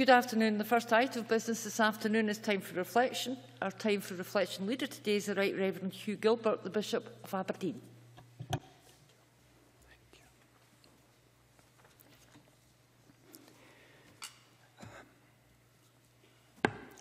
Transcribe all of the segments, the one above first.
Good afternoon. The first item of business this afternoon is time for reflection. Our time for reflection leader today is the Right Reverend Hugh Gilbert, the Bishop of Aberdeen.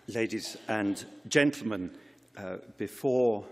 Ladies and gentlemen, uh, before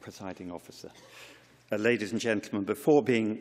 presiding officer, uh, ladies and gentlemen, before being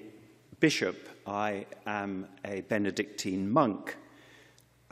bishop, I am a Benedictine monk.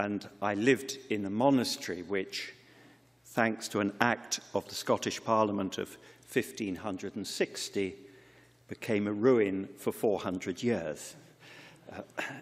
And I lived in a monastery which, thanks to an act of the Scottish Parliament of 1560, became a ruin for 400 years. Uh,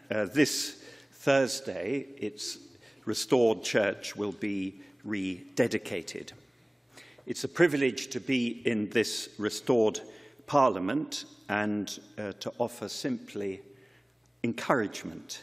uh, this Thursday, its restored church will be rededicated. It's a privilege to be in this restored Parliament and uh, to offer simply encouragement,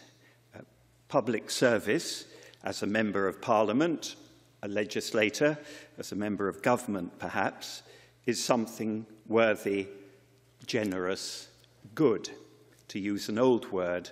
public service as a Member of Parliament, a legislator, as a Member of Government perhaps, is something worthy, generous, good, to use an old word,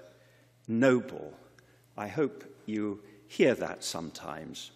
noble. I hope you hear that sometimes.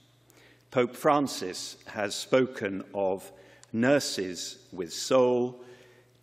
Pope Francis has spoken of nurses with soul,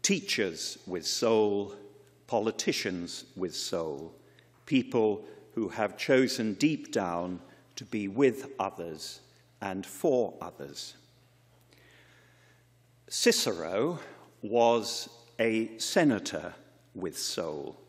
teachers with soul, politicians with soul, people who have chosen deep down to be with others and for others. Cicero was a senator with soul.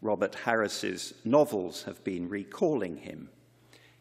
Robert Harris's novels have been recalling him.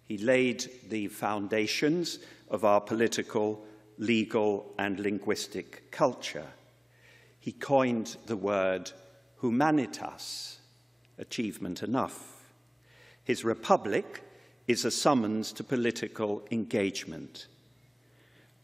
He laid the foundations of our political, legal, and linguistic culture. He coined the word humanitas, achievement enough. His republic is a summons to political engagement.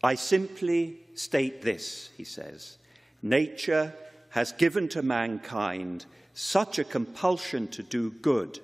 I simply state this, he says. Nature has given to mankind such a compulsion to do good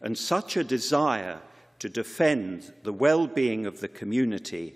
and such a desire to defend the well-being of the community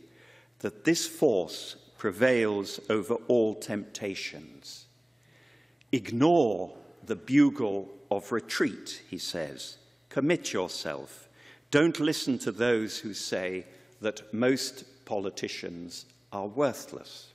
that this force prevails over all temptations. Ignore the bugle of retreat, he says. Commit yourself. Don't listen to those who say that most politicians are worthless.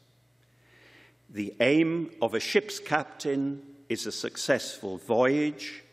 The aim of a ship's captain is a successful voyage,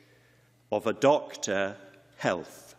of a doctor, health.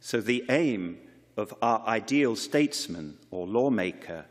So the aim of our ideal statesman or lawmaker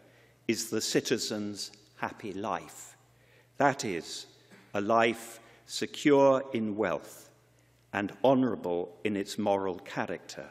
is the citizen's happy life. That is, a life secure in wealth and honourable in its moral character.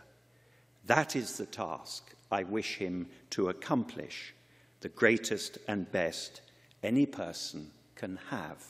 That is the task I wish him to accomplish, the greatest and best any person can have.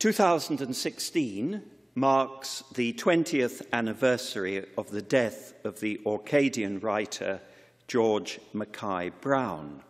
2016 marks the 20th anniversary of the death of the Orcadian writer George Mackay Brown.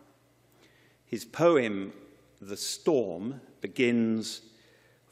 His poem, The Storm, begins,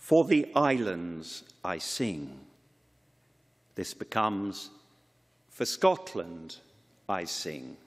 For the islands I sing. This becomes, For Scotland I sing.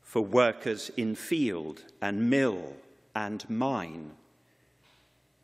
For workers in field and mill and mine.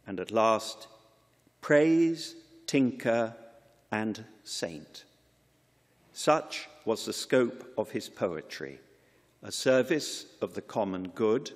And at last, praise tinker, and saint. Such was the scope of his poetry, a service of the common good,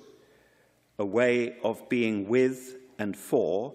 a way of being with and for,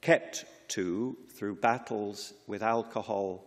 kept to through battles with alcohol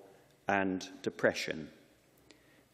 and depression.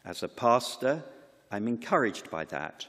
As a pastor, I'm encouraged by that.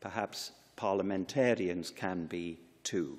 Perhaps parliamentarians can be too.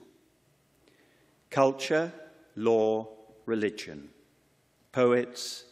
Culture, law, religion, poets,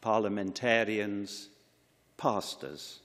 parliamentarians, pastors.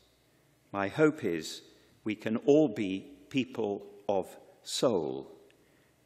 My hope is we can all be people of soul,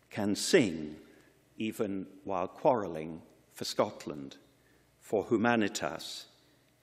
can sing even while quarrelling for Scotland, for humanitas,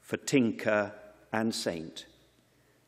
for tinker and saint,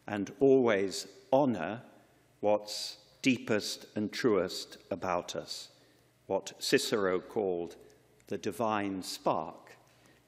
and always honour what's deepest and truest about us, what Cicero called the divine spark,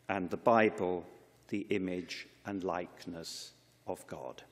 and the Bible, the image and likeness of God.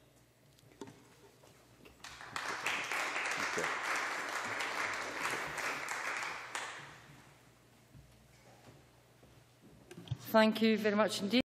Thank you very much indeed.